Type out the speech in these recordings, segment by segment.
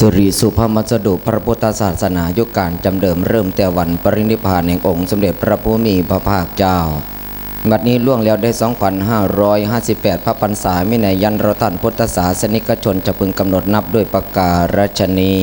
สุริสุภมัสดุพระพุทธศาสนายุคการจำเดิมเริ่มแต่วันปรินิพานแห่งองค์สมเด็จพระผู้มีพระภาคเจ้า บัดนี้ล่วงแล้วได้ 2,558 พระพรรษาไมิในยันราท่านพุทธศาสนิกชนจะพึงกำหนดนับด้วยประการฉนี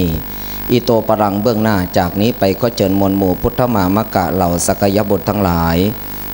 อิโตปรังเบื้องหน้าจากนี้ไปก็เจิญมวลหมู่พุทธมามกะเหล่าสกยบุตรทั้งหลาย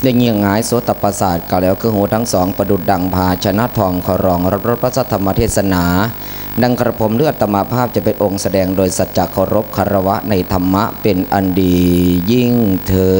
ได้เงียงหายโสตประสาทกล่าวแล้วคือหูทั้งสองประดุดดังพาชนะทองขอรองรับรสพระสัทธรรมเทศนา ดังกระผมเลือดตมาภาพจะเป็นองค์แสดงโดยสัจจะเคารพคารวะในธรรมะเป็นอันดียิ่งเทิ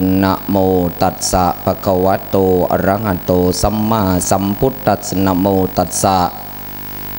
นนะโมตัสสะภะคะวะโตอระหะโตสัมมาสัมพุทธัสสะนะโมตัสสะ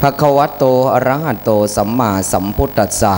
ภะคะวะโตอระหะโตสัมมาสัมพุทธัสสะ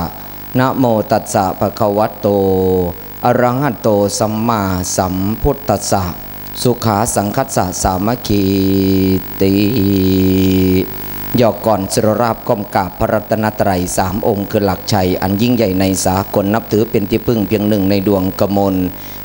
นะโมตัสสะภะคะวะโต อระหะโตสัมมาสัมพุทธัสสะสุขาสังคัสสะสามัคคีติยอกก่อนสรราบก้มกาบพระรัตนตรัยสามองค์คือหลักชัย อันยิ่งใหญ่ในสากลนับถือเป็นที่พึ่งเพียงหนึ่งในดวงกมล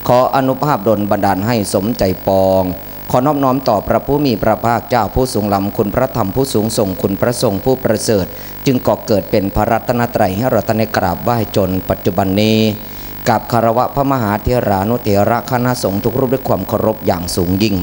ขออนุภาพดลบันดาลให้สมใจปอง ขอนอมน้อมต่อพระผู้มีพระภาคเจ้าผู้ทรงลำคุณพระธรรมผู้สูงส่งคุณพระทรงผู้ประเสริฐ จึงก่อเกิดเป็นพระรัตนตรัยให้เราท่านกราบไหว้จนปัจจุบันนี้ กับคารวะพระมหาเถรานุเถระคณะสงฆ์ทุกรูปด้วยความเคารพอย่างสูงยิ่ง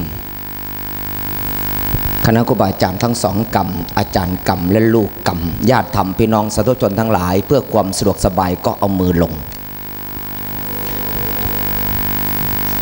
คณะครูบาอาจารย์ทั้งสองกรรม อาจารย์กรรมและลูกกรรมญาติธรรมพี่น้องสาธุชนทั้งหลาย เพื่อความสะดวกสบายก็เอามือลง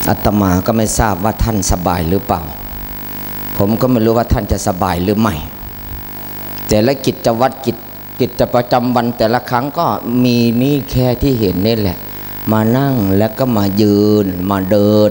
อาตมาก็ไม่ทราบว่าท่านสบายหรือเปล่า ผมก็ไม่รู้ว่าท่านจะสบายหรือไม่ แต่ละกิจวัตรกิจกิจประจำวันแต่ละครั้งก็มีนี่แค่ที่เห็นนี่แหละ มานั่งแล้วก็มายืน มาเดิน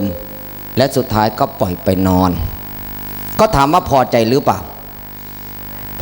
และสุดท้ายก็ปล่อยไปนอน ก็ถามว่าพอใจหรือเปล่า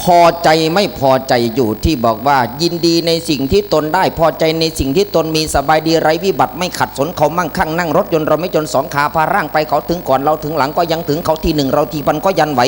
พอใจไม่พอใจอยู่ที่บอกว่า ยินดีในสิ่งที่ตนได้ พอใจในสิ่งที่ตนมีสบายดีไร้วิบัติไม่ขัดสนเขามั่งคั่งนั่งรถยนต์เราไม่จนสองขาพาร่างไปเขาถึงก่อนเราถึงหลังก็ยังถึงเขาทีหนึ่งเราทีพันก็ยันไหว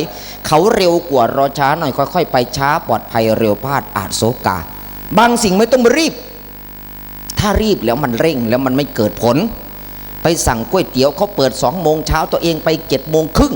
เขาเร็วกว่ารอช้าหน่อยค่อย ๆ ไปช้าปลอดภัยเร็วพลาดอาจโศกาบางสิ่งไม่ต้องรีบ ถ้ารีบแล้วมันเร่งแล้วมันไม่เกิดผล ไปสั่งก๋วยเตี๋ยวเขาเปิดสองโมงเช้าตัวเองไปเจ็ดโมงครึ่ง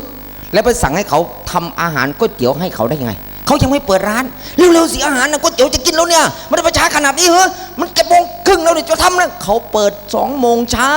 แล้วไปสั่งให้เขาทำอาหารก๋วยเตี๋ยวให้เขาได้ไงเขายังไม่เปิดร้านเร็วๆสิอาหารนะก๋วยเตี๋ยวจะกินแล้วเนี่ยมันได้ประชาขนาดนี้เหรอมันเจ็ดโมงครึ่งแล้วเนี่ยจะทำนะเขาเปิดสองโมงเช้า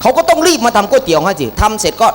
เขาก็ต้องรีบมาทำก๋วยเตี๋ยวให้สิทำเสร็จก็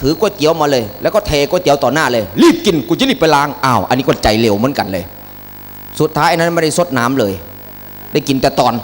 ถือก๋วยเตี๋ยวมาเลย แล้วก็เทก๋วยเตี๋ยวต่อหน้าเลย รีบกินกูจะรีบไปล้างอ้าวอันนี้ก็ใจเร็วเหมือนกันเลย สุดท้ายนั้นไม่ได้ซดน้ำเลย ได้กินแต่ตอน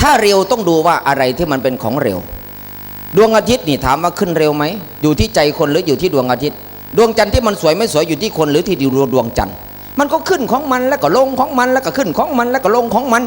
ถ้าเร็วต้องดูว่าอะไรที่มันเป็นของเร็ว ดวงอาทิตย์นี่ถามว่าขึ้นเร็วไหม อยู่ที่ใจคนหรืออยู่ที่ดวงอาทิตย์ ดวงจันทร์ที่มันสวยไม่สวยอยู่ที่คนหรือที่ดวงจันทร์ มันก็ขึ้นของมันแล้วก็ลงของมันแล้วก็ขึ้นของมันแล้วก็ลงของมัน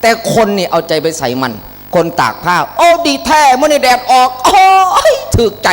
แต่คนนี่เอาใจไปใส่มัน คนตากผ้า โอ้ดีแท้เมื่อในแดดออกโอ้ยถึกใจ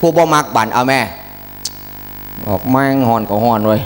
ผู้บ่มักบานเอาแม่ออกแมงหอนก็หอนเลย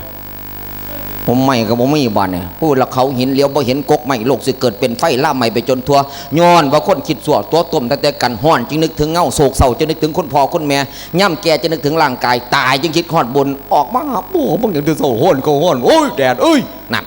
ผมไม่ก็บผมไม่บานเนี่ยพูดละเขาหินเลี้ยวบ่เห็นกกไม่โลกสิเกิดเป็นไฟล่าใหม่ไปจนทัวย้อนว่าคนคิดสัวตัวต้มตั้งแต่กันห้อนจึงนึกถึงเงาโศกเศร้าจึงนึกถึงคนพ่อคนแม่ย่ำแก่จึงนึกถึงร่างกายตายจึงคิดหอดบนออกมาโอ้บางอย่างเดือดโศห้อนก็ห้อนโอ้ยแดดเอ้ยนั่น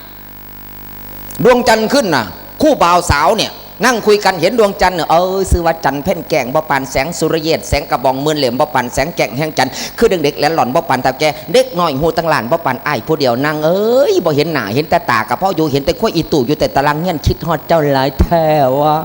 ดวงจันทร์ขึ้นน่ะ คู่บ่าวสาวเนี่ย นั่งคุยกันเห็นดวงจันทร์เนี่ยเออซื้อว่าจันทร์เพ่นแก่งบ่ปานแสงสุริเยศแสงกระบองเมือนเหลี่ยมบ่ปานแสงแก่งแห่งจันทร์คือเด็กๆแลนหล่อนบ่ปานตาแกเด็กน้อยหูตั้งหลานบ่ปานไอ้ผู้เดียวนั่งเอ้ยบ่เห็นหน้าเห็นแต่ตากับพ่ออยู่เห็นแต่ขั้วอีตู่อยู่แต่ตารางเงี้ยนคิดฮอดเจ้าหลายแท้วะ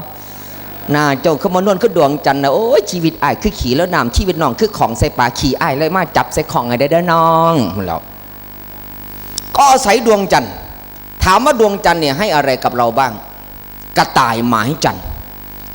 หน้าเจ้าขมานวลคือดวงจันทร์นะโอ้ยชีวิตไอ้คือขี่แล้วน้ำชีวิตน้องคือของใส่ปาขี่ไอ้เลยมาจับใส่ของไงได้เด้อน้องแล้วก็อาศัยดวงจันทร์ถามว่าดวงจันทร์เนี่ยให้อะไรกับเราบ้าง กระต่ายหมายจันทร์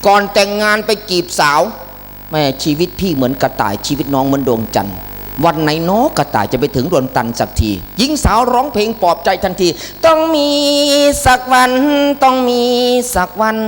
ก่อนแต่งงานไปจีบสาวแม่ชีวิตพี่เหมือนกระต่ายชีวิตน้องเหมือนดวงจันทร์วันไหนน้อกระต่ายจะไปถึงดวงตันสักทีหญิงสาวร้องเพลงปลอบใจทันที ต้องมีสักวัน ต้องมีสักวัน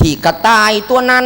ที่กระต่ายตัวนั้น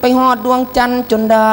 ไปหอดดวงจันทร์จนได้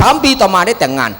สามปีต่อมาได้แต่งงาน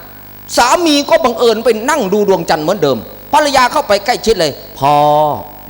สามีก็บังเอิญไปนั่งดูดวงจันทร์เหมือนเดิมภรรยาเข้าไปใกล้ชิดเลย พอ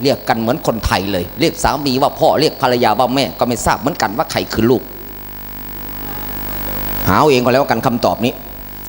เรียกกันเหมือนคนไทยเลย เรียกสามีว่าพ่อเรียกภรรยาว่าแม่ ก็ไม่ทราบเหมือนกันว่าใครคือลูก หาเอาเองก็แล้วกันคำตอบนี้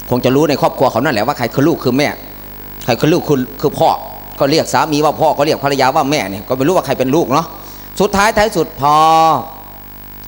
คงจะรู้ในครอบครัวเขานั่นแหละว่าใครคือลูกคือแม่ ใครคือลูกคือคือพ่อ ก็เรียกสามีว่าพ่อก็เรียกภรรยาว่าแม่เนี่ยก็ไม่รู้ว่าใครเป็นลูกเนาะสุดท้ายท้ายสุดพอ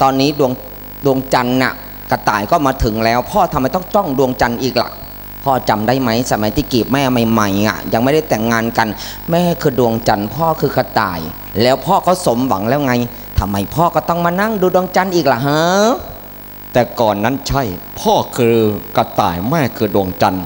ตอนนี้ดวงดวงจันทร์น่ะกระต่ายก็มาถึงแล้ว พ่อทำไมต้องจ้องดวงจันทร์อีกล่ะ พ่อจำได้ไหมสมัยที่กีบแม่ใหม่ๆอะยังไม่ได้แต่งงานกัน แม่คือดวงจันทร์พ่อคือกระต่าย แล้วพ่อก็สมหวังแล้วไงทำไมพ่อก็ต้องมานั่งดูดวงจันทร์อีกล่ะฮะแต่ก่อนนั้นใช่ พ่อคือกระต่ายแม่คือดวงจันทร์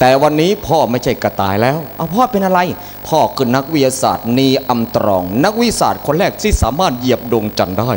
แต่วันนี้พ่อไม่ใช่กระต่ายแล้ว เอาพ่อเป็นอะไร พ่อคือนักวิทยาศาสตร์นีอัมตรอง นักวิทยาศาสตร์คนแรกที่สามารถเหยียบดวงจันทร์ได้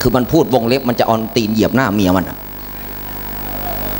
คือมันพูดวงเล็บมันจะเออนตีนเหยียบหน้าเมียมันอะ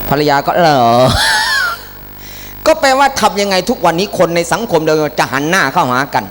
ภรรยาก็เหรอก็แปลว่าทำยังไงทุกวันนี้คนในสังคมเดิมจะหันหน้าเข้าหากัน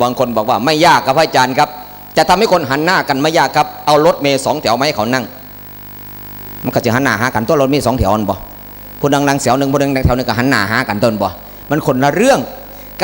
บางคนบอกว่าไม่ยากครับพระอาจารย์ครับ จะทำให้คนหันหน้ากันไม่ยากครับ เอารถเมย์สองแถวมาให้เขานั่ง มันก็จะหันหน้าหากันตัวรถเมย์สองแถวนั่นบ่ผู้ดังดังแถวหนึ่งผู้ดังดังแถวหนึ่งก็หันหน้าหากันต้นบ่ มันคนละเรื่อง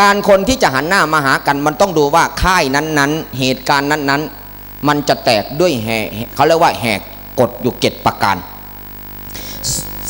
การคนที่จะหันหน้ามาหากัน มันต้องดูว่าค่ายนั้นๆ เหตุการณ์นั้นๆ มันจะแตกด้วยแหเขาเรียกว่าแหกกฎอยู่เจ็ดประการ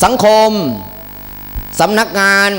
สังคมสำนักงาน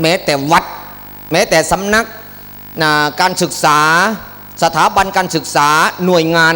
แม้แต่วัด แม้แต่สำนักนะการศึกษา สถาบันการศึกษาหน่วยงาน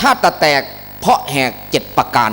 ชาติแตก เพราะแหกเจ็ดประการ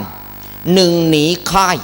หนึ่งหนีค่าย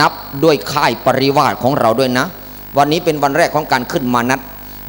นับด้วยค่ายปริวาสของเราด้วยนะ วันนี้เป็นวันแรกของการขึ้นมานัด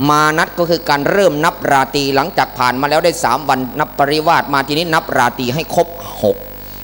มานัดก็คือการเริ่มนับราตรีหลังจากผ่านมาแล้วได้สามวันนับปริวาสมาทีนี้นับราตรีให้ครบหก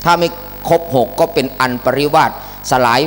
ถ้าไม่ครบหกก็เป็นอันปริวาส สลาย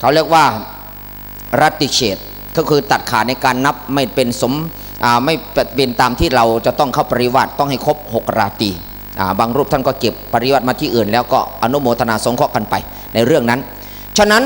เขาเรียกว่ารัติเฉดก็คือตัดขาดในการนับไม่เป็นสมไม่เป็นตามที่เราจะต้องเข้าปริวัติต้องให้ครบ 6 ราตรีบางรูปท่านก็เก็บปริวัติมาที่อื่น แล้วก็อนุโมทนาสงเคราะห์กันไปในเรื่องนั้น ฉะนั้น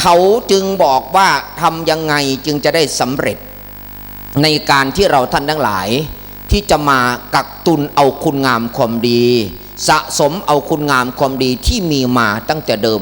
เขาจึงบอกว่าทำยังไงจึงจะได้สำเร็จ ในการที่เราท่านทั้งหลาย ที่จะมากักตุนเอาคุณงามความดี สะสมเอาคุณงามความดีที่มีมาตั้งแต่เดิม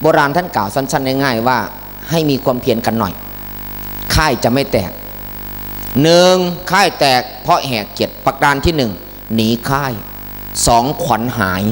โบราณท่านกล่าวสั้นๆง่ายๆว่า ให้มีความเพียรกันหน่อย ค่ายจะไม่แตกหนึ่งค่ายแตกเพราะแหกเกียรติประการที่หนึ่งหนีค่ายสองขวัญหาย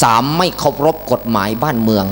สามไม่เคารพกฎหมายบ้านเมือง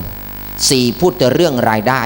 สี่พูดแต่เรื่องรายได้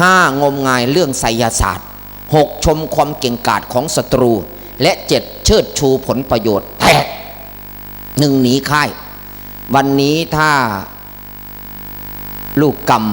ห้างมงายเรื่องไสยศาสตร์หกชมความเก่งกาจของศัตรู และเจ็ดเชิดชูผลประโยชน์แตกหนึ่งหนีค่าย วันนี้ถ้า ลูกกรรม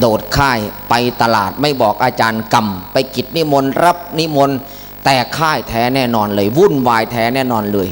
โดดค่ายไปตลาดไม่บอกอาจารย์กรรม ไปกิจนิมนต์รับนิมนต์แต่ค่ายแท้แน่นอนเลย วุ่นวายแท้แน่นอนเลย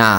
นะ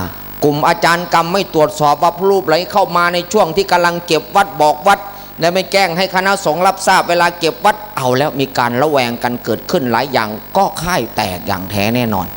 กลุ่มอาจารย์กรรมไม่ตรวจสอบว่ารูปไหลเข้ามาในช่วงที่กำลังเก็บวัดบอกวัด และไม่แจ้งให้คณะสงฆ์รับทราบเวลาเก็บวัดเอาแล้วมีการระแวงกันเกิดขึ้นหลายอย่างก็ค่ายแตกอย่างแท้แน่นอน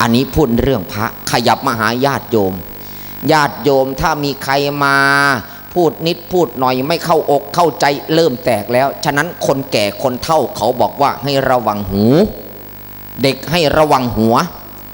อันนี้พูดเรื่องพระขยับมาหาญาติโยม ญาติโยมถ้ามีใครมา พูดนิดพูดหน่อยไม่เข้าอกเข้าใจเริ่มแตกแล้ว ฉะนั้นคนแก่คนเฒ่าเขาบอกว่าให้ระวังหู เด็กให้ระวังหัว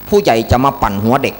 ผู้ใหญ่จะมาปั่นหัวเด็ก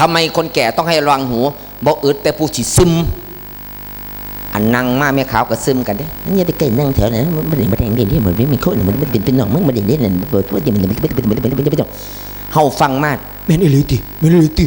ทำไมคนแก่ต้องให้ระวังหูบอกอึดแต่ผู้สิซึมอันนั่งมาแม่ขาวก็ซึมกันเด้ anh nhớ cái cây năng thở này mình mình đang đi đi mình biết mình khối mình mình เป็นน้องมึงมันเด่นๆนั่นบ่ว่าจะมันมันเป็นเป็นเป็นเป็นเป็นเฮาฟังมากเมนอิลิติเมนอิลิติ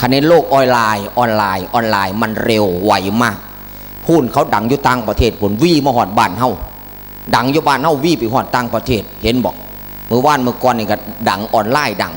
คันในโลกออนไลน์ออนไลน์ออนไลน์มันเร็วไวมากพูนเขาดังอยู่ต่างประเทศผลวีมาหอดบ้านเฮาดังอยู่บ้านเฮาวีไปหอดต่างประเทศ เห็นบอกเมื่อวานเมื่อก่อนนี่ก็ดังออนไลน์ดัง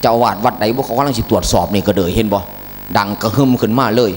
เจ้าอาวาดวัดไหนพวกเขากำลังสิตรวจสอบนี่ก็เดยเห็นบ่ดังกระหึ่มขึ้นมาเลย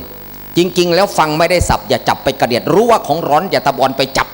จริง ๆ แล้วฟังไม่ได้สับอย่าจับไปกระเดียดรู้ว่าของร้อนอย่าตะบอลไปจับ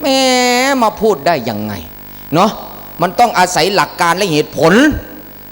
แหมมาพูดได้ยังไงเนาะมันต้องอาศัยหลักการและเหตุผล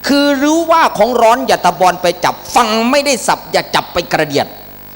คือรู้ว่าของร้อนอย่าตะบอลไปจับ ฟังไม่ได้สับอย่าจับไปกระเดียด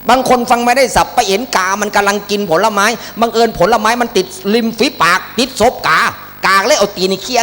บางคนฟังไม่ได้สับไปเห็นกา มันกำลังกินผลไม้บังเอิญผลไม้มันติดริมฝีปาก ติดศพกากาเลยเอาตีนเคี้ย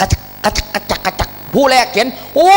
กระจักกระจักกระจักกระจักผู้แรกเห็นโอ้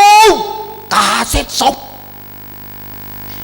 กาเสร็จศพ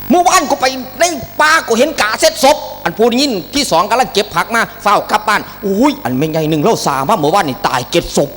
เมื่อวานกูไปในป่ากูเห็นกาเสร็จศพอันผู้ยินที่สองกำลังเก็บผักมาเฝ้ากลับบ้านอุ้ยอันไม่ใหญ่หนึ่งเล่าสามว่าเมื่อวานนี่ตายเก็บศพ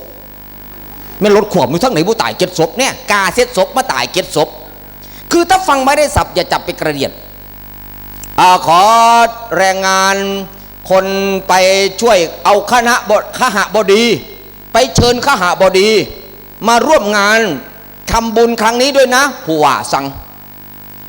ไม่ลดขวบมือทั้งไหนผู้ตายเก็ดศพเนี่ยกาเซ็ดศพมาตายเก็ดศพคือถ้าฟังไม่ได้สับอย่าจับไปกระเดียดอขอแรงงานคนไปช่วยเอาคณะบขหบดี ไปเชิญขหบดี มาร่วมงานทำบุญครั้งนี้ด้วยนะผู้ว่าสั่ง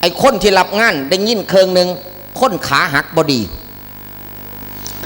ไอ้คนที่รับงานได้ยินเคืองหนึ่งคนขาหักบดี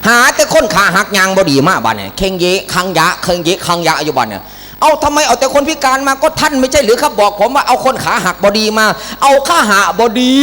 หาแต่คนขาหักยางบดีมากบ้านเนี่ยเคงเยคังยะเคงเยคังยะอยู่บ้านเนี่ย เอาทำไมเอาแต่คนพิการมาก็ท่านไม่ใช่หรือครับบอกผมว่าเอาคนขาหักบดีมา เอาขาหาบดี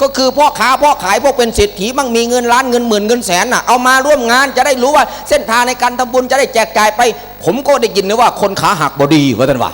ก็คือพ่อค้าพ่อขายพวกเป็นเศรษฐีมั่งมีเงินล้านเงินหมื่นเงินแสนน่ะเอามาร่วมงานจะได้รู้ว่าเส้นทางในการทำบุญจะได้แจกจ่ายไป ผมก็ได้ยินนะว่าคนขาหักบดีว่าท่านว่า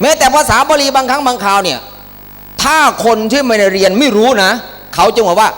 แม้แต่ภาษาบาลีบางครั้งบางคราวเนี่ยถ้าคนที่ไม่ได้เรียนไม่รู้นะเขาจึงบอกว่า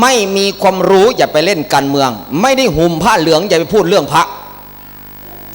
ไม่มีความรู้อย่าไปเล่นการเมือง ไม่ได้ห่มผ้าเหลืองอย่าไปพูดเรื่องพระ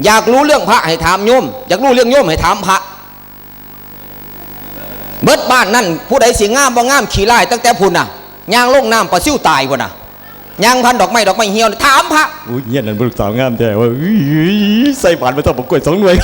อยากรู้เรื่องพระให้ถามโยม อยากรู้เรื่องโยมให้ถามพระ เบิดบ้านนั่นผู้ใดสิงามบ่งามขี่ไล่ตั้งแต่พุ่นน่ะยางลงน้ำปลาซิ่วตายพุ่นน่ะยางพันดอกไม้ดอกไม้เหี่ยวน่ะถามพระอุ้ยเงี้ยนั่นบุรุษสาวงามแท้ว่าอุ้ยใส่บาตรมาต้องประกวดสองหน่วย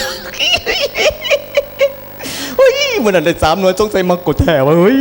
เฮ้ยมันนั่นได้สามหน่วยต้องใส่มากดแท้ว่าเฮ้ย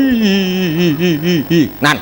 นั่น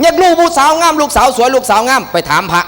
อยากรู้ผู้สาวงามลูกสาวสวยลูกสาวงามไปถามพระ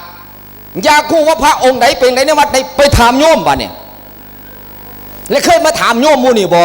อยากคู่ว่าพระองค์ไหนเป็นไหนในวัดไหนไปถามโยมบ่เนี่ยแล้วเคยมาถามโยมมูนี่บ่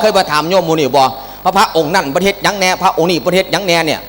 เคยมาถามโยมมูนี่บ่ว่าพระองค์นั่นประเทศยังแน่พระองค์นี่ประเทศยังแน่เนี่ย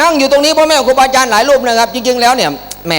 นั่งอยู่ตรงนี้พ่อแม่ครูบาอาจารย์หลายรูปนะครับ จริงๆแล้วเนี่ยแหม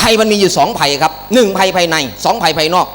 ภัยมันมีอยู่สองภัยครับหนึ่งภัยภายในสองภัยภายนอก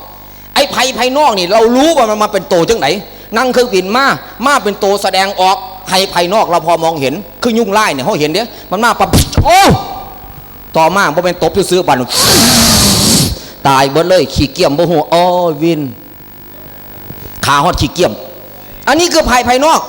ไอ้ภัยภายนอกนี่เรารู้ว่ามันมาเป็นโตจังไหนนั่งเครื่องบินมามาเป็นโตแสดงออกภัยภายนอกเราพอมองเห็น คือยุ่งไล่เนี่ยเขาเห็นเด้มันมาปั๊บโอ้ ต่อมาพอเป็นตบซื้อบันตายเบิดเลย ขี้เกียจโมโหอ้อวิน ขาฮอดขี้เกียจอันนี้คือภัยภายนอก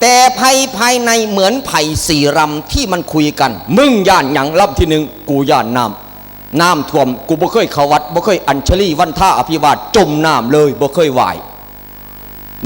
แต่ภัยภายในเหมือนไผ่สี่รำที่มันคุยกัน มึงย่านหยังลำที่หนึ่งกูย่านน้ำน้ำท่วม กูบ่เคยเขาวัดบ่เคยอัญชลีวันท่าอภิวาทจมน้ำเลยบ่เคยไหว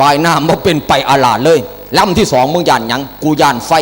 ว่ายน้ำบ่เป็นไปอาลาดเลยลำที่สองมึงย่านหยังกูย่านไฟ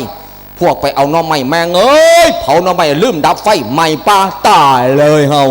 พวกไปเอาหน้อไม้แมงเอ้ยเผาหน้อไม้ลืมดับไฟไม้ป้าตายเลยเฮา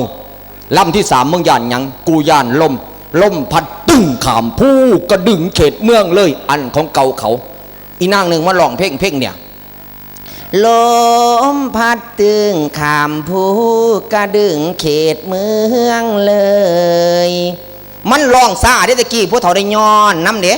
ลำที่สามมึงย่านหยังกูย่านลมลมพัดตึ้งขามผู้กระดึงเขตเมืองเลย อันของเก่าเขา อีนางหนึ่งมาลองเพ่งเพ่งเนี่ยลมพัดตึงขามภูกระดึงเขตเมืองเลย มันลองซาได้ตะกี้ผู้เฒ่าได้ย้อนน้ำเด้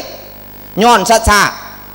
ย้อนซาซา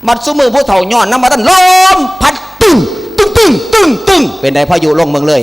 บัดซุมือผู้เฒ่าย้อนน้ำมาตันลมพัด ตึงตึงตึงตึงตึงเป็นไดพายุลงเมืองเลย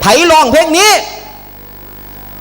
ไผลองเพลงนี้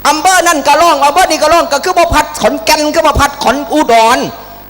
อำเภอร์นั่นก็ร้องอำเภอร์นี่ก็ร้องก็คือบ่พัดขอนแก่นก็บ่พัดขอนอุดร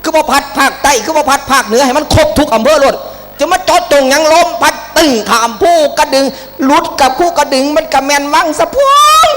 คือบ่พัดภาคใต้คือบ่พัดภาคเหนือให้มันครบทุกอำเภอรดจะมาจอดตรงยังลมพัดตึงขามผู้กระดึงลุดกับผู้กระดึงมันกระแมนวังสะพวง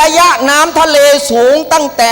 ระยะน้ำทะเลสูงตั้งแต่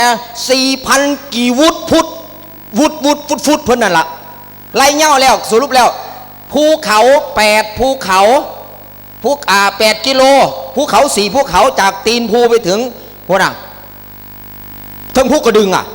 4,000 กี่วุฒฟุต วุฒวุฒฟุตฟุตเพิ่อนนั่นละไล่เง่าแล้วสรุปแล้วภูเขาแปดภูเขาภูอ่าแปดกิโลภูเขาสี่ภูเขาจากตีนภูไปถึงพวกน่ะทั้งภูกระดึงอะ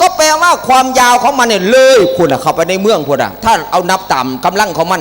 ก็แปลว่าความยาวของมันเนี่ยเลยคุณอะเข้าไปในเมืองคุณอะถ้าเอานับตามกำลังของมัน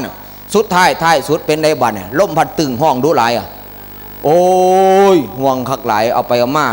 สุดท้ายท้ายสุดเป็นในบันเนี่ยล่มพัดตึงห้องดูหลายอะโอ้ยห่วงคักหลายเอาไปเอามา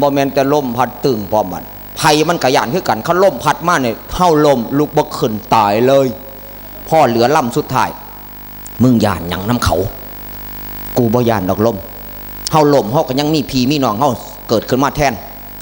บ่แมนแต่ล่มพัดตึงพร้อมมัน ภัยมันกระยานคือกันเขาล่มพัดมาเนี่ยเข้าลมลุกบ่ขึ้นตายเลย พ่อเหลือล่ำสุดท้าย มึงยานยังน้ำเขา กูบ่ยานดอกลมเฮาลมเฮาก็ยังมีพีมีน้องเฮาเกิดขึ้นมาแทน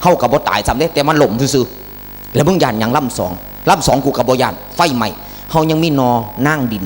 เฮากับบ่ตายสำเร็จแต่มันหล่มซื่อๆแล้วมึงยานยังล่ำสองล่ำสองกูกับบ่ยานไฟใหม่เฮายังมีนอนั่งดิน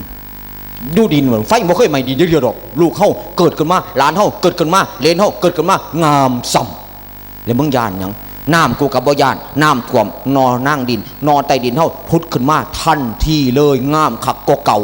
ดูดินเหมือนไฟบ่เคยใหม่ดินเดียวๆดอก ลูกเฮาเกิดขึ้นมาหลานเฮาเกิดขึ้นมาเลนเฮาเกิดขึ้นมางามส่ำแล้วมึงยานยัง น้ำกูกับบ่ยานน้ำท่วม นอนั่งดิน นอนใต้ดินเฮาพุดขึ้นมาทันทีเลยงามคักกว่าเก่า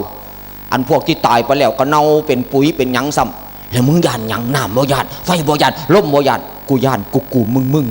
อันพวกที่ตายไปแล้วก็เน่าเป็นปุ๋ยเป็นหยังซ้ำแล้วมึงยานหยังน้ำบ่ยานไฟบ่ยานลมบ่ยานกูยานกูกูมึงมึง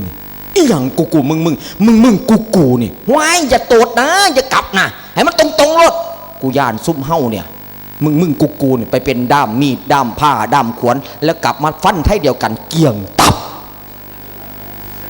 อีหยังกูกูมึงมึงมึงมึงกูกูนี่ว้ายอย่าโตดนะ อย่ากลับนะให้มันตรงตรงรถกูยานซุ่มเฮาเนี่ยมึงมึงกูกูนี่ไปเป็นด้ามมีดด้ามผ้าด้ามขวน แล้วกลับมาฟันไทยเดียวกันเกี่ยงตับ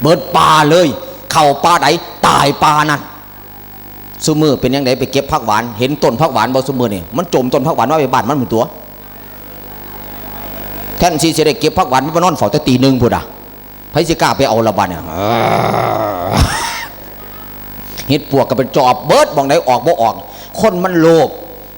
เบิดป่าเลย เข่าป่าไหนตายป่านั่นซุมือเป็นยังไงไปเก็บผักหวานเห็นต้นผักหวานบ่ซุมือนี่มันจมต้นผักหวานว่าไปบ้านมันหมดตัวแทนที่จะได้เก็บผักหวานมันมานอนเฝ้าแต่ตีหนึ่งพุ่นอะไผสิก้าไปเอาละบัดเนี่ยเฮ็ดปวกกับเป็นจอบเบิดบ่งไหนออกบ่ออก คนมันโลภ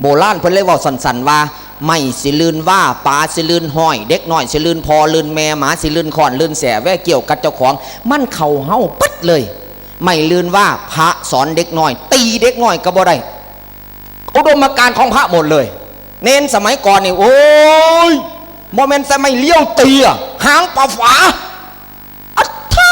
โบราณเพิ่นเลยเว้าสันๆว่า ไม่สิลืนว่าปลาสิลืนห้อย เด็กน้อยสิลืนพอลืนแม่หมาสิลืนคอนลืนแสแว่เกี่ยวกับเจ้าของ มันเข้าเฮาปัดเลย ไม่ลืนว่าพระสอนเด็กน้อย ตีเด็กน้อยก็บ่ได้อุดมการของพระหมดเลย เน้นสมัยก่อนนี่โอ้ยโมเมนต์สมัยเลี้ยวตีอะหางปลาฝาอัทธะ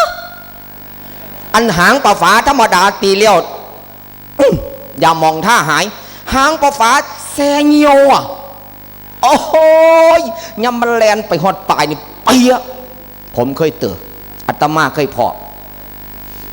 อันหางปลาฝาธรรมดาตีเลี้ยวอื้ออย่ามองท่าหาย หางปลาฝาแซเงียวอะ โอ้โหยยำมันแลนไปหอดปลายนี่เปียผมเคยเตืออัตมาเคยพอ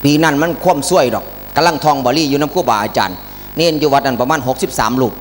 ปีนั้นมันคว่ำซ้วยดอกกำลังทองบอลี่อยู่น้ำคู่บาอาจารย์เน้นอยู่วัดนั้นประมาณ 63ลูก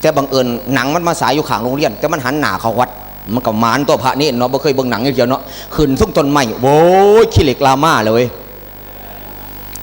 แต่บังเอิญหนังมันมาสายอยู่ข้างโรงเรียน แต่มันหันหน้าเขาวัด มันก็หมานตัวพระนี่เนาะบ่เคยเบิ่งหนังอย่างเดียวเนาะขึ้นสุ่งต้นไม้โว้ยขี้เหล็กลาม่าเลย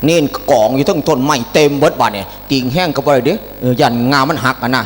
เน้นกองอยู่ทั้งต้นไม้เต็มเบิดบานเนี่ยติงแห้งก็บ่ได้เด้อยันงามันหักอะนะ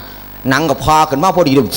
หนังก็พาขึ้นมาพอดีเลย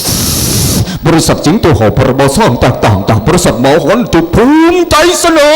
บริษัทสิงตัวหอพรบสร้างแตกต่างจากบริษัทหมอหอนจุภูมิใจสนอ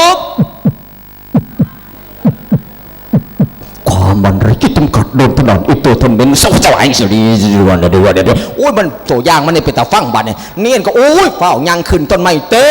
ความมันไรคิดจำกัดโดนถนนอุตัวทำเป็นเศร้าใจสิริวันเดียวเดียวโอ้ยมันตัวย่างมันนี่เป็นตาฟังบาดเนี่ยเนียนก็โอ้ยเฝ้ายางขึ้นต้นไม้เต็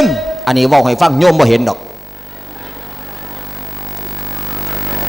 มอันนี้ว่าให้ฟังโยมบ่เห็นดอก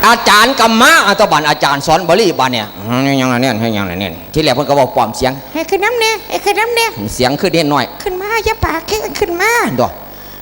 อาจารย์กรรมะอาตบันอาจารย์สอนบาลีบานเนี่ยอืมยังไงเนี่ยให้ยังไงเนี่ยที่แรกเพิ่นก็บอกปลอมเสียงให้ขึ้นน้ำเนี่ยให้ขึ้นน้ำเนี่ยเสียงขึ้นนิดหน่อย ขึ้นมาอย่าปากแค่ขึ้นมาดอก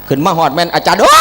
ขึ้นมาหอดแม่นอาจารย์ว้า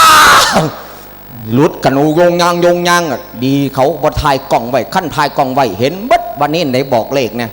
หลุดกันโยงยางโยงยางอะดีเขาบ่ถ่ายกล่องไว้ขั้นถ่ายกล่องไว้เห็นเบัดวันนี้ไหนบอกเลขเนี่ย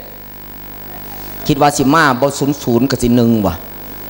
คิดว่าสิมาบ่ศูนย์ศูนย์กับสิหนึ่งว่ะ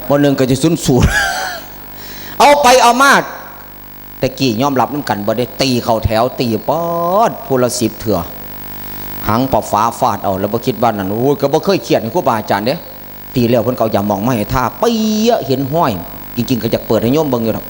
บ่หนึ่งก็จะศูนย์ศูนย์เอาไปเอามา แต่กี่ยอมรับน้ำกันบ่ได้ตีเข้าแถวตีปอดพูละสิบเถื่อหางปอบฟ้าฟาดเอาแล้วบ่คิดว่านั่นโอ้ยก็บ่เคยเครียดให้ครูบาอาจารย์เด้ตีแล้วเพิ่นก็เอาอย่ามองไมาให้ท่าเปี้ยเห็นห้อย จริง ๆ ก็อยากเปิดให้โยมเบิ่งอยู่ดอก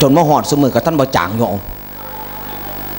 จนมาหอดสมือกับท่านบ่จางโยม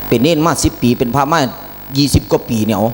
เป็นเน้นมา10ปี เป็นพระมา20กว่าปีเนี่ยเอา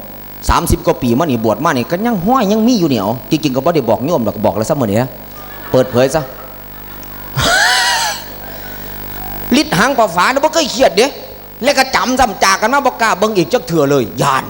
30กว่าปีมานี่บวชมานี่ก็ยังห้อยยังมีอยู่เนี่ยเอจริงๆก็บ่ได้บอกโยมดอกบอกแล้วซะมื้อนี้นะเปิดเผยซะ ลิด หางปลาฝาเนี่ยบ่เคยเครียดเด้แล้วก็จำซ้ำจากกันมาบ่กล้าเบิ่งอีกจักเถื่อเลยยาน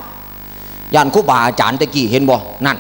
ยานครูบาอาจารย์ตะกี้เห็นบ่นั่น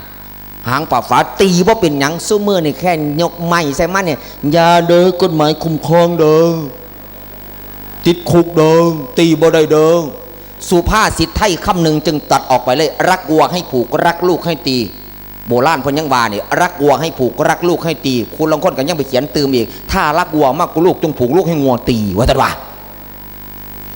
หางปลาฝาตีบ่เป็นหยังซุมือนี่แค่ยกไม้ใส่มันเนี่ยอย่าเด้อกฎหมายคุ้มครองเด้อติดคุกเด้อตีบ่ได้เด้อสุภาษิตไทยคำหนึ่งจึงตัดออกไปเลย รักวัวให้ผูกรักลูกให้ตี โบราณพนยังว่านี่รักวัวให้ผูกรักลูกให้ตีคุณลองคนกันยังไปเขียนตืมอีก ถ้ารักวัวมากกว่าลูกจงผูกลูกให้งัวตีว่าแต่ว่า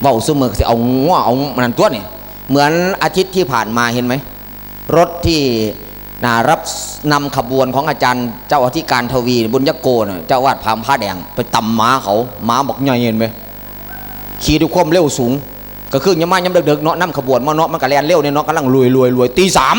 เว้าซุมือสิเอางัวเอามันตัวนี่เหมือนอาทิตย์ที่ผ่านมาเห็นไหมรถที่นะรับนำขบวนของอาจารย์เจ้าอธิการทวีบุญยโกนเจ้าวาดพามผ้าแดง ไปตำม้าเขาม้าบอกใหญ่เห็นไหมขี่ด้วยความเร็วสูง ก็คือยังมายังเด็กๆเนาะนำขบวนมาเนาะมันก็แล่นเร็วเนี่ยเนาะกำลังรวยรวยรวยตีสาม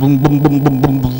บุ้มบุ้มบุ้มบุ้มบุ้มบุ้ม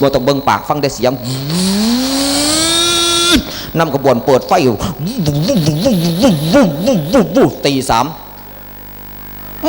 ว่าต้องเบิ่งปากฟังแต่เสียงนำขบวนเปิดไฟตีสาม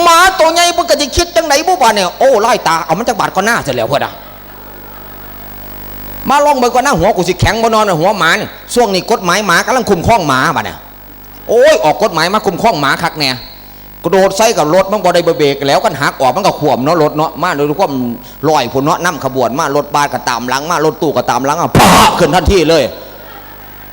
หมาตัวใหญ่เพิ่นก็จะคิดจังไหนบุบาเนี่ยโอ้ไล่ตาเอามันจากบาดก็หน้าเสร็จแล้วเพื่อนอะมาลองเบิ่งก็หน้าหัวกูสิแข็งบ่นอนหัวหมาเนี่ยช่วงนี้กฎหมายหมากำลังคุมข้องหมาบัดเนี่ยโอ้ยออกกฎหมายมาคุมข้องหมาคักแน่ กระโดดใส่กับรถมันบ่ได้เบรกแล้วกันหักออกมันก็ขวมเนาะรถเนาะมาโดยความลอยพุ่นเนาะนํขบวนมารถบาสก็ตามหลังมารถตู้ก็ตามหลังอะพาขึ้นทันทีเลย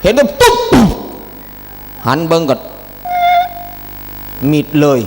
เห็นมันตุ๊บหันเบิ่งก็มิดเลย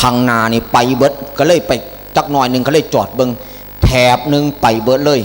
ข้างหนานี่ไปเบิดก็เลยไปจักหน่อยหนึ่งก็เลยจอดเบิ้งแถบหนึ่งไปเบิดเลย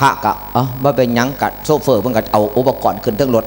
พระกะเออว่าเป็นยังกัดโซเฟอร์เพิ่งกัดเอาอุปกรณ์ขึ้นทั้งรถ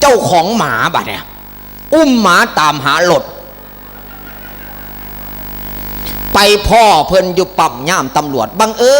เจ้าของหมาบัดเนี่ย อุ้มหมาตามหารถไปพ่อเพิ่นอยู่ปั๊มย่ามตำรวจบังเอิ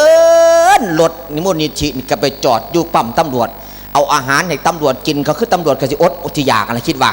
ญรถนิมนต์นิชิก็ไปจอดอยู่ปั๊มตำรวจ เอาอาหารให้ตำรวจกินก็คือตำรวจก็สิอดอดสิอยากอะไรคิดว่า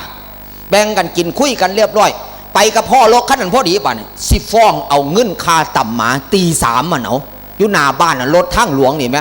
แบ่งกันกินคุยกันเรียบร้อย ไปกับพ่อโลกขันนั้นพอดีป่ะเนี่ยสิฟ้องเอาเงินคาต่ำหมาตีสามมันเอาอยู่หน้าบ้านน่ะรถทางหลวงนี่ไหม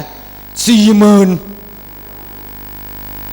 สี่หมื่น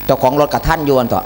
เจ้าของรถกับท่านยวนต่อ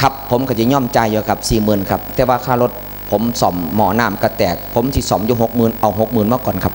ครับผมก็จะย่อมใจายอยู่ครับสี่หมื่นครับ แต่ว่าค่ารถผมซ่อมหมอน้ำกระแตก ผมสิซ่อมอยู่หกหมื่นเอาหกหมื่นมาก่อนครับ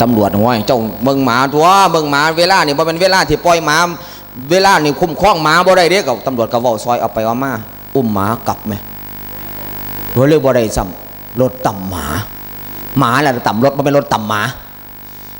ตำรวจห้วยเจ้าเบิ่งหมาตัวเบิ่งหมาเวลานี่บ่เป็นเวลาที่ปล่อยหมาเวลานี่คุ้มครองหมาบ่ได้เด้กับตำรวจก็เว้าซอยเอาไปเอามาอุ้มหมากลับไหมเฮ้ยเลยบ่ได้ซ้ำรถต่ำหมา หมาแหละต่ำรถมันเป็นรถต่ำหมา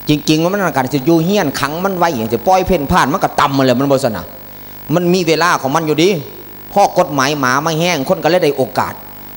จริงๆมันการจะอยู่เฮี้ยนขังมันไว้อย่างจะปล่อยเพ่นผ่านมันก็ต่ำมาเลยมันบ่สนะ มันมีเวลาของมันอยู่ดีพ่อกฎหมายหมาไมาแห้งคนก็เลยได้โอกาส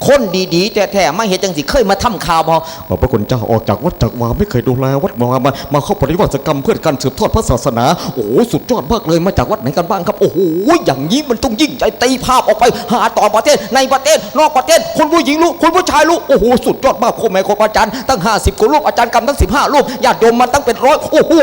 คนดีๆแท้ๆมาเห็นจังสิเคยมาทำข่าวพอขอบพระคุณเจ้าออกจากวัดจากวาไม่เคยดูแลวัดมามามาเข้าปฏิบัติกรรมเพื่อการสืบทอดพระศาสนา โอ้สุดยอดมากเลยมาจากวัดไหนกันบ้างครับ โอ้โหอย่างนี้มันต้องยิ่งใหญ่ตีภาพออกไป หาต่อประเทศในประเทศนอกประเทศคนผู้หญิงรู้คนผู้ชายรู้โอ้โหสุดยอดมากพ่อแม่ครูอาจารย์ตั้ง50กว่ารูปอาจารย์กรรมตั้ง15รูปญาติโยมมาตั้งเป็นร้อยโอ้โห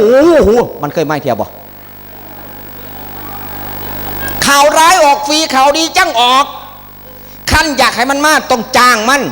มันเคยไม่เทียบบ่ ข่าวร้ายออกฟรีข่าวดีจังออก ขั้นอยากให้มันมาต้องจ้างมัน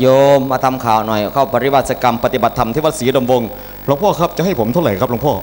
โยมมาทำข่าวหน่อย เข้าปริวัติกรรมปฏิบัติธรรมที่วัดศรีดำวงหลวงพ่อครับจะให้ผมเท่าไหร่ครับหลวงพ่อ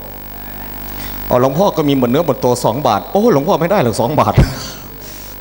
อ๋อหลวงพ่อก็มีหมดเนื้อหมดตัวสองบาท โอ้หลวงพ่อไม่ได้หรอกสองบาท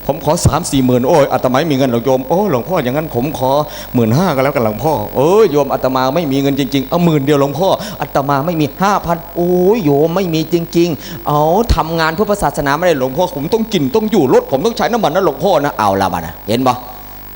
ผมขอสามสี่หมื่นโอ้ยอาตมาไม่มีเงินหรอกโยมโอ้หลวงพ่ออย่างนั้นผมขอหมื่นห้าก็แล้วกันหลวงพ่อเอ้ยโยมอาตมาไม่มีเงินจริงๆเอาหมื่นเดียวหลวงพ่ออาตมาไม่มีห้าพันโอ้ยโยมไม่มีจริง ๆ เอาทำงานเพื่อศาสนาไม่ได้หลวงพ่อผมต้องกินต้องอยู่รถผมต้องใช้น้ำมันนะหลวงพ่อนะเอาละบัดนะเห็นบ่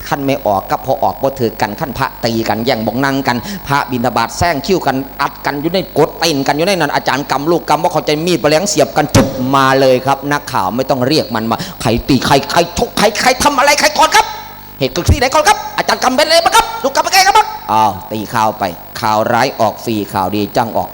ขั้นไม่ออกกับพอออกบ่ถือกันขั้นพระตีกันแย่งบองนั่งกัน พระบิณฑบาตแซงคิ้วกันอัดกันอยู่ในกดเต้นกันอยู่ในนั้นอาจารย์กำลูกกำว่าเขาใจมีดประแลงเสียบกันจุบมาเลยครับ นักข่าวไม่ต้องเรียกมันมาใครตีใครใครชกใครใครทำอะไรใครก่อนครับ เหตุเกิดที่ไหนก่อนครับ อาจารย์กำเป็นอะไรบ้างครับลูกกำไปนไงครับบ้งอ้าวตีข่าวไป ข่าวร้ายออกฟรีข่าวดีจังออก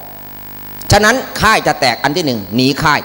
ฉะนั้นค่ายจะแตกอันที่หนึ่งหนีค่าย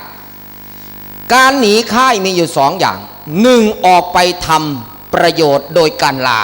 การหนีค่ายมีอยู่สองอย่างหนึ่งออกไปทำ ประโยชน์โดยการลา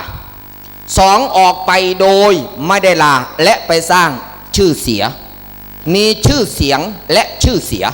สองออกไปโดยไม่ได้ลาและไปสร้างชื่อเสีย มีชื่อเสียงและชื่อเสีย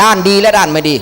ด้านดีและด้านไม่ดี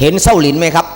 เห็นเส้าหลินไหมครับ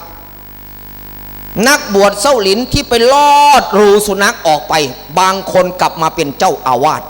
นักบวชเส้าหลินที่ไปลอดรูสุนัขออกไป บางคนกลับมาเป็นเจ้าอาวาส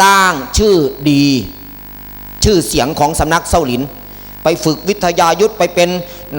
สร้างชื่อดี ชื่อเสียงของสำนักเส้าหลิน ไปฝึกวิทยายุทธไปเป็น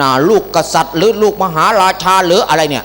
นาลูกกษัตริย์ หรือลูกมหาราชาหรืออะไรเนี่ย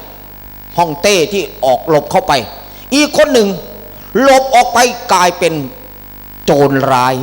ฮ่องเต้ที่ออกหลบเข้าไป อีกคนหนึ่งหลบออกไปกลายเป็นโจรร้าย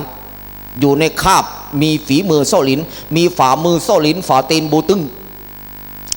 อยู่ในคาบมีฝีมือโซลิน มีฝ่ามือโซลิน ฝ่าตีนบูตึง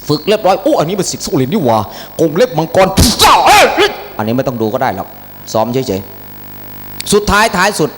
ฝึกเรียบร้อยโอ้อันนี้เป็นสิทธิโซลินนี่หว่ากงเล็บมังกรเจ้าอันนี้ไม่ต้องดูก็ได้หรอกซ้อมเฉยๆสุดท้ายท้ายสุด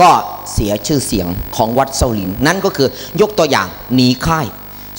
ก็เสียชื่อเสียงของวัดเซาหลิน นั่นก็คือยกตัวอย่างหนีค่าย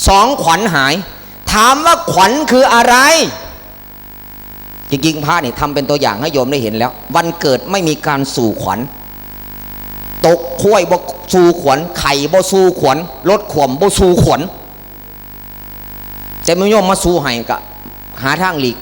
สองขวัญหาย ถามว่าขวัญคืออะไร จริงๆพระนี่ทำเป็นตัวอย่างให้โยมได้เห็นแล้ว วันเกิดไม่มีการสู่ขวัญ ตกข้วยบ่สู่ขวัญไข่บ่สู่ขวัญรถขวมบ่สู่ขวัญแต่ไม่ยอมมาสู่ให้ก็หาทางหลีก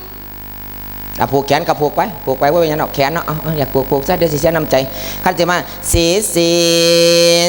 อะผูกแขนกับผูกไปผูกไปว่าเป็นหยังดอกแขนเนาะอาเออยากผูกผูกซะเดี๋ยวสิเสียน้ำใจขั้นจะมาสีสิ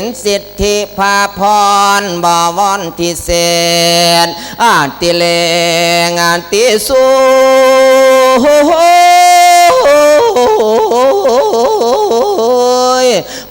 นสิทธิภาพรบวรที่เศษอาติเลงอาติสู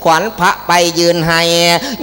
ขวัญพระไปยืนให้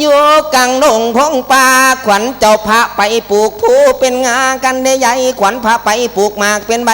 อยู่กลางดงพงป่าขวัญเจ้าพระไปปลูกผู้เป็นงากันได้ใหญ่ขวัญพระไปปลูกหมากเป็นใบ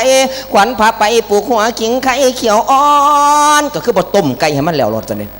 ขวัญพระไปปลูกหัวขิงไข่เขียวอ่อนก็คือบดต้มไก่ให้มันแล้วรสจังเลย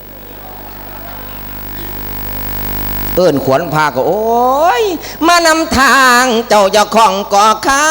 เอิ้นขวัญพาก็โอ้ย มานำทางเจ้าอย่าของก่อขา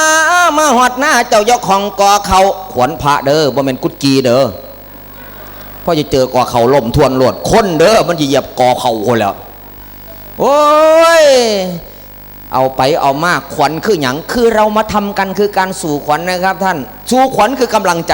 มาหอดหน้าเจ้าอย่าของก่อเขาขวัญพระเด้อบ่แม่นกุดกีเด้อ พ่อจะเจอก่อเขาล่มทวนหลวดคนเด้อมันเหยียบก่อเขาคนแล้ว โอ้ย เอาไปเอามากขวัญคือหย่งคือเรามาทำกันคือการสู่ขวัญนะครับ ท่านสู่ขวัญคือกำลังใจ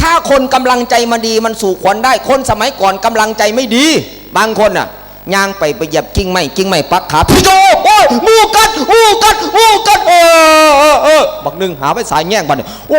ถ้าคนกำลังใจมาดีมันสู่ขวัญได้ คนสมัยก่อนกำลังใจไม่ดี บางคนอะ ย่างไปไปหยียบกิ่งไม้กิ่งไม้ปักขาพี่โจโอ้ยมูกัดมูกัดมูกัดเออเออบักหนึ่งหาไปสายแง่งบันโอ้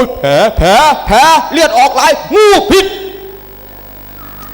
ยแผลแผลแผลเลือดออกไหลงูพิษ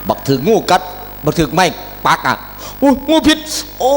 บักถึงงูกัดบักถึงไม่ปักอะโอ้ยงูพิษโอ้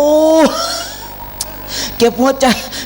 เก็บหัวใจ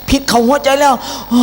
พิษเข้าหัวใจแล้ว โอ้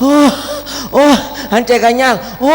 โอ้โอ้หันใจกันย่างโอ้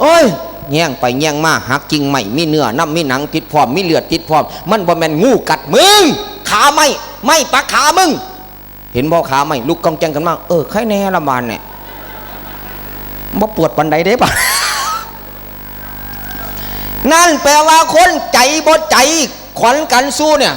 โอ้ย แย่งไปแย่งมาหักกิ่งใหม่มีเนื้อน้ำมีหนังติดพร้อมมีเลือดติดพร้อมมันบ่แมนงูกัดมึงขาไม่ไม่ปักขามึง เห็นบ่ขาไม่ลูกกองแจงกันมากเออใครแน่ละบานเนี่ยบ่ปวดปันใดได้ปะนั่นแปลว่าคนใจบ่ใจขวัญกันสู้เนี่ย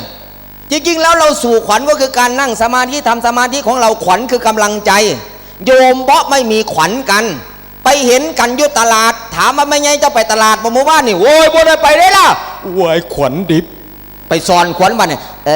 จริงๆ แล้วเราสู่ขวัญก็คือการนั่งสมาธิทำสมาธิของเราขวัญคือกำลังใจ โยมเพราะไม่มีขวัญกัน ไปเห็นกันอยุตลาด ถามว่าไม่ไงจะไปตลาดบ่หมู่บ้านนี่โว้ยบ่ได้ไปได้ล่ะวายขวัญดิบ ไปสอนขวัญวันเนี่ยเอ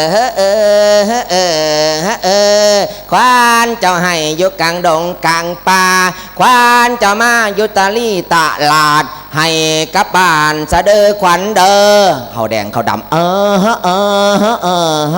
อเออเออเออเออเออควานเจ้าให้อยู่กลางดงกลางป่าควานเจ้ามาอยู่ตะลี่ตลาด ให้กับบ้านสะเดอขวัญเด้อเขาแดงเขาดำเออเออเออเอ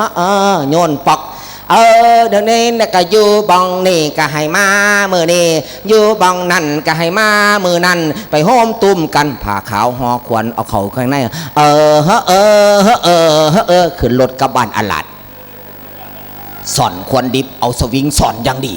อเออโยนปอก เออเดี๋ยวนี้นะก็อยู่บองนี่ก็ให้มามือนี่อยู่บองนั่นก็ให้มามือนั่นไปโฮมตุ้มกันผ่าขาวหอขวัญเอาเขาข้างในเออเฮ้อเออเฮ้อเออเฮ้อเออขึ้นรถกลับบานอลาดสอนควรดิบเอาสวิงสอนอยังดี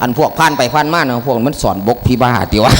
อันพวกผ่านไปผ่านมาเนาะพวกมันสอนบกพี่บ้าติวะ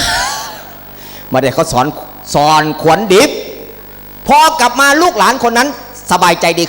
มาเด็กเขาสอนสอนขวนดิบพอกลับมาลูกหลานคนนั้นสบายใจดี